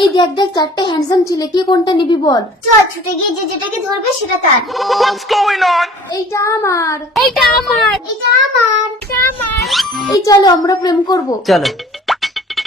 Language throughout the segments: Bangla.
এই দেখ দেখ চারটে হ্যান্ডসাম ছেলে কে কোনটা নিবি বল? চল ছুটে গিয়ে যে যেটাকে ধরবে সেটা তার। এইটা আমার। এইটা আমার। এটা আমার। এটা আমার। এই চলো আমরা প্রেম করব। চলো।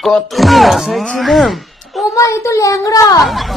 কতদিন আশায় ছিলাম ও মা এই তো ল্যাংড়া।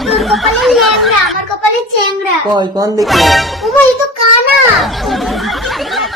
তোর কপালে ল্যাংড়া আমার কপালে চেংড়া কই কোন দিকে? ওমা এই তো কানা।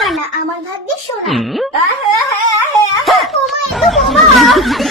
কানা আমার ভাগ্যে সোনা। ওমা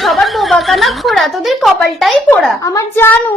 সবার বোবা কানা খোড়া তোদের কপালটাই পোড়া। আমার জানু।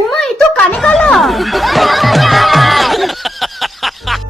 উমা এই তো কানে কালা।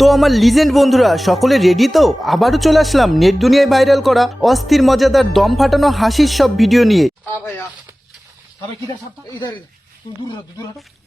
তো আমার লিজেন্ড বন্ধুরা সকলে রেডি তো? আবারও চলে আসলাম নেট দুনিয়ায় ভাইরাল করা অস্থির মজাদার দম ফাটানো হাসির সব ভিডিও নিয়ে।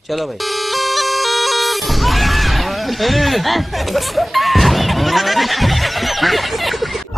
চলো ভাই।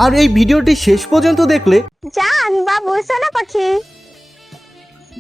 আর এই ভিডিওটি শেষ পর্যন্ত দেখলে জান বাবু সোনা পাখি।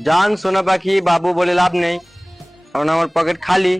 জান সোনা পাখি বাবু বলে লাভ নেই। কারণ আমার পকেট খালি।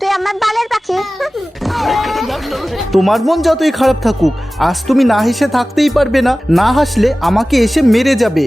তুই আমার বালের পাখি। তোমার মন যতই খারাপ থাকুক আজ তুমি না হেসে থাকতেই পারবে না। না হাসলে আমাকে এসে মেরে যাবে।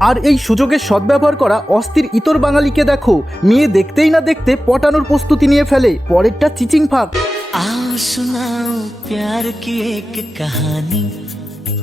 আর এই সুযোগের সদ্ব্যবহার করা অস্থির ইতর বাঙালিকে দেখো মেয়ে দেখতেই না দেখতে পটানোর প্রস্তুতি নিয়ে ফেলে পরেরটা চিচিং ফাঁক आओ सुनाओ प्यार की एक कहानी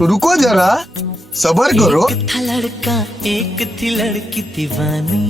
रुको जरा सबर करो एक था लड़का एक थी लड़की दीवानी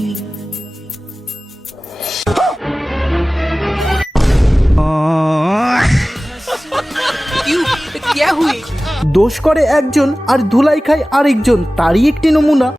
দোষ করে একজন আর ধুলাই খায় আরেকজন তারই একটি নমুনা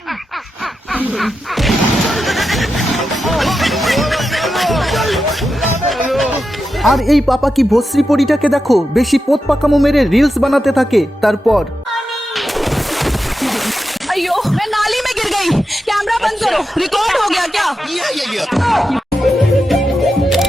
আর এই পাপা কি ভস্রী পরিটাকে দেখো বেশি পোত পাকামো মেরে রিলস বানাতে থাকে তারপর अयो मैं नाली में गिर गई कैमरा बंद करो रिकॉर्ड हो गया क्या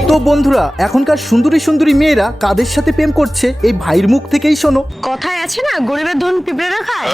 তো বন্ধুরা এখনকার সুন্দরী সুন্দরী মেয়েরা কাদের সাথে প্রেম করছে এই ভাইয়ের মুখ থেকেই শোনো। কথায় আছে না গরিবের ধন পিঁপড়ে না খায়?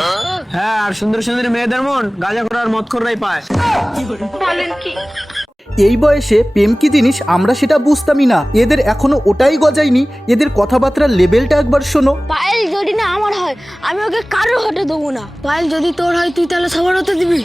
হ্যাঁ আর সুন্দর সুন্দর মেয়েদের মন গাঁজা করার মদ করাই পায়। বলেন কি? এই বয়সে প্রেম কি জিনিস আমরা সেটা বুঝতামই না। এদের এখনও ওটাই গজায়নি। এদের কথাবার্তার লেভেলটা একবার শোনো। পায়েল যদি না আমার হয় আমি ওকে কারও হতে দেবো না। পায়েল যদি তোর হয় তুই তাহলে সবার হতে দিবি?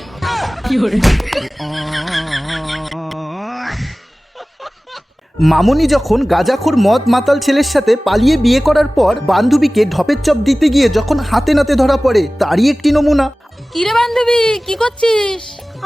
মামনি যখন গাজাখোর মদ মাতাল ছেলের সাথে পালিয়ে বিয়ে করার পর বান্ধবীকে ঢপের চপ দিতে গিয়ে যখন হাতে নাতে ধরা পড়ে, তারই একটি নমুনা। কি রে বান্ধবী, কি করছিস?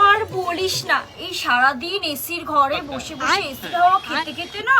আর বলিস না এই সারাদিন এসির ঘরে বসে বসে এসির হাওয়া খেতে খেতে না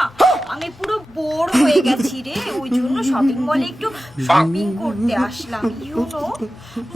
আমি পুরো বোর হয়ে গেছি রে। ওই জন্য শপিং মলে একটু শপিং করতে আসলাম you know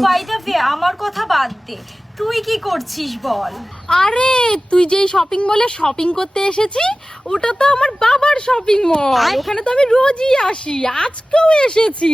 by the way আমার কথা বাদ দে তুই কি করছিস বল? আরে তুই যেই শপিং মলে শপিং করতে এসেছি ওটা তো আমার বাবার শপিং মল ওখানে তো আমি রোজই আসি আজকেও এসেছি।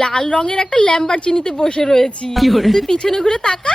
লাল রঙের একটা ল্যাম্বার চিনিতে বসে রয়েছি। তুই পিছনে ঘুরে তাকা।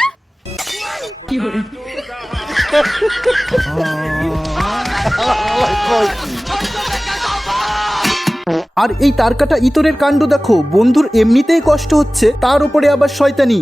আর এই তারকাটা ইতরের কাণ্ড দেখো। বন্ধুর এমনিতেই কষ্ট হচ্ছে তার উপরে আবার শয়তানি।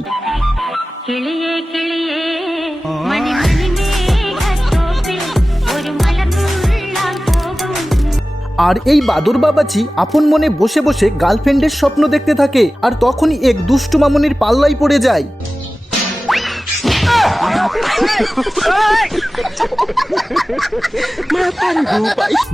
আর এই বাদর বাবাজি আপন মনে বসে বসে গার্লফ্রেন্ডের স্বপ্ন দেখতে থাকে আর তখনই এক দুষ্টু মামনির পাল্লাই পড়ে যায়।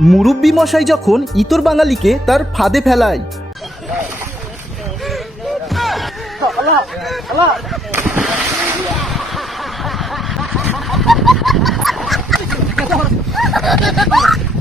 মুরব্বী মশাই যখন ইতর বাঙালিকে তার ফাঁদে ফেলায়।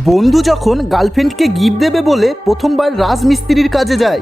বন্ধু যখন গার্লফ্রেন্ডকে গিফট দেবে বলে প্রথমবার রাজমিস্ত্রির কাজে যায়।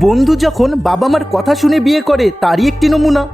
বন্ধু যখন বাবা মার কথা শুনে বিয়ে করে তারই একটি নমুনা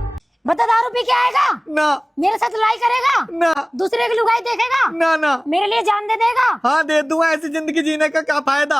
बता दारू पी के आएगा না मेरे साथ लड़ाई करेगा ना दूसरे की लुगाई देखेगा ना ना मेरे लिए जान दे देगा हाँ दे दूंगा ऐसी जिंदगी जीने का क्या फायदा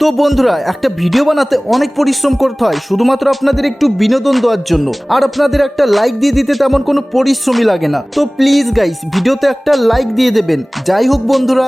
তো বন্ধুরা একটা ভিডিও বানাতে অনেক পরিশ্রম করতে হয় শুধুমাত্র আপনাদের একটু বিনোদন দেওয়ার জন্য আর আপনাদের একটা লাইক দিয়ে দিতে তেমন কোনো পরিশ্রমই লাগে না তো প্লিজ গাইস ভিডিওতে একটা লাইক দিয়ে দেবেন যাই হোক বন্ধুরা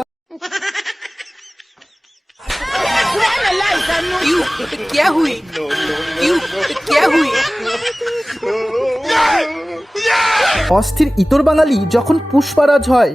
অস্থির ইতর বাঙালি যখন পুষ্পারাজ হয়।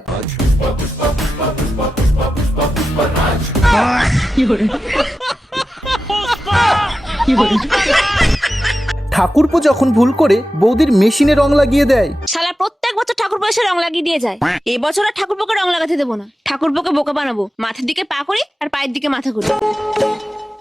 ঠাকুরপো যখন ভুল করে বৌদির মেশিনে রং লাগিয়ে দেয়। শালা প্রত্যেক বছর ঠাকুর পয়সা রং লাগিয়ে দিয়ে যায়। এবছর আর ঠাকুরপোকে রং লাগাতে দেবো না। ঠাকুরপোকে বোকা বানাবো। মাথার দিকে পা করি আর পায়ের দিকে মাথা করি।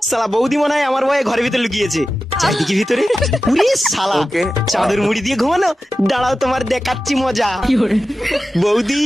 সালা বৌদি মনে হয় আমার বয়ে ঘরের ভিতরে লুকিয়েছে। চারদিকে ভিতরে পুরি শালা চাদর মুড়ি দিয়ে ঘুমানো। দাঁড়াও তোমার দেখাচ্ছি মজা। বৌদি।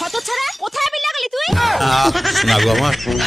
কত ছাড়া কোথায় বিল লাগালি তুই?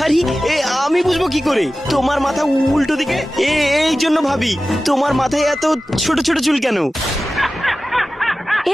আরে এ আমি বুঝব কি করে? তোমার মাথা উল্টো দিকে? এ এই জন্য ভাবি তোমার মাথায় এত ছোট ছোট চুল কেন?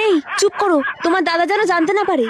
এই, চুপ করো। তোমার দাদা যেন জানতে না পারে।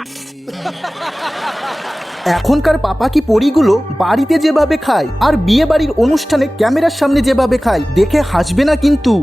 এখনকার পাপা কি পরিগুলো বাড়িতে যেভাবে খায়, আর বিয়ে বাড়ির অনুষ্ঠানে ক্যামেরার সামনে যেভাবে খায়, দেখে হাসবে না কিন্তু।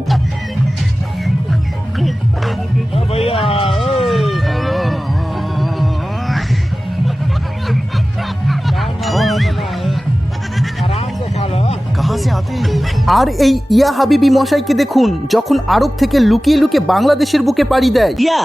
আর এই ইয়া হাবিবি মশাইকে দেখুন যখন আরব থেকে লুকিয়ে লুকিয়ে বাংলাদেশের বুকে পাড়ি দেয়। ইয়া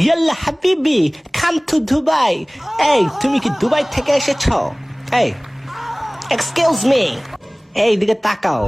ইয়াল্লা হাবিবি কাম টু দুবাই। এই তুমি কি দুবাই থেকে এসেছ? এই এক্সকিউজ মি এই দিকে তাকাও।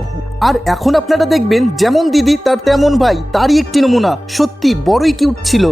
আর এখন আপনারা দেখবেন যেমন দিদি তার তেমন ভাই তারই একটি নমুনা। সত্যি বড়ই কিউট ছিল।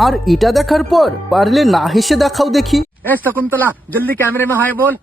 আর এটা দেখার পর পারলে না হেসে দেখাও দেখি শকুন্তলা জলদি ক্যামেরে में हाय बोल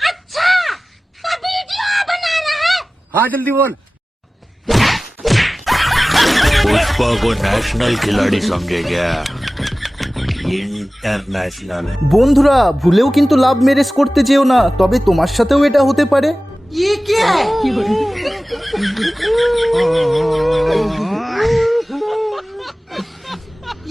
अच्छा वीडियो बना रहा है हाँ जल्दी बोल पुष्पा को नेशनल खिलाड़ी समझे क्या इंटरनेशनल है বন্ধুরা ভুলেও কিন্তু লাভ ম্যারেজ করতে যেও না তবে তোমার সাথেও এটা হতে পারে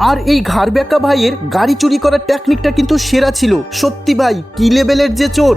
আর এই ঘাড় ব্যাকা ভাইয়ের গাড়ি চুরি করার টেকনিকটা কিন্তু সেরা ছিল সত্যি ভাই কি লেভেলের যে চোর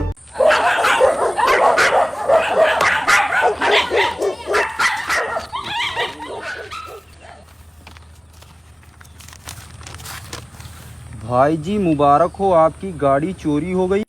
भाई जी मुबारक हो आपकी गाड़ी चोरी हो गई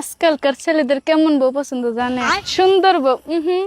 আজকালকার ছেলেদের কেমন বউ পছন্দ জানে? সুন্দর বউ হুম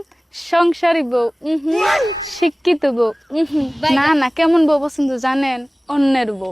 সংসারী বউ হুম শিক্ষিত বউ হুম না না কেমন বউ পছন্দ জানেন? অন্যের বউ।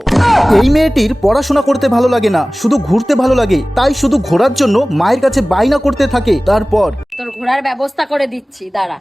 এই মেয়েটির পড়াশোনা করতে ভালো লাগে না শুধু ঘুরতে ভালো লাগে তাই শুধু ঘোরার জন্য মায়ের কাছে বাইনা করতে থাকে তারপর। তোর ঘোড়ার ব্যবস্থা করে দিচ্ছি দাঁড়া।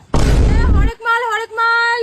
হরেক মাল হরেক মাল।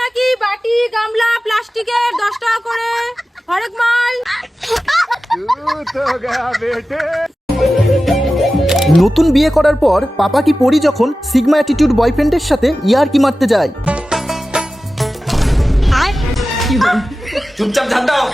নাকি বাটি গামলা প্লাস্টিকের দশ টাকা করে? হরেক মাল। নতুন বিয়ে করার পর পাপা কি পরি যখন সিগমা অ্যাটিটিউড বয়ফ্রেন্ডের সাথে ইয়ার কি মারতে যায়? চুপচাপ দাও।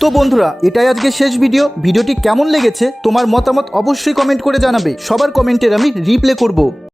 তো বন্ধুরা এটাই আজকে শেষ ভিডিও ভিডিওটি কেমন লেগেছে তোমার মতামত অবশ্যই কমেন্ট করে জানাবে। সবার কমেন্টের আমি রিপ্লে করব।